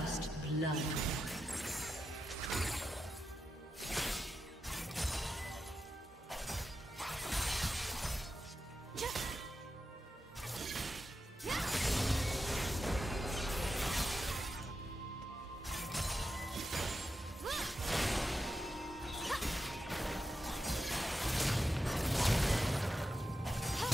First blood.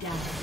down.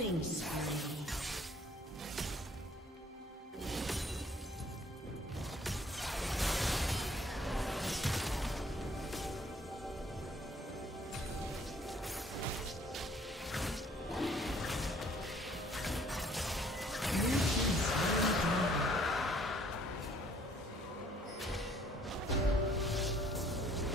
Killing spree.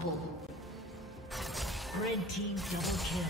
Unstoppable. Red team double kill.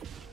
you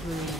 spree.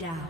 down.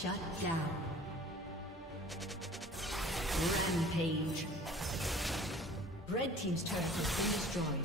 Shut down. Rampage. Red Team's turret has been destroyed.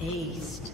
Aced.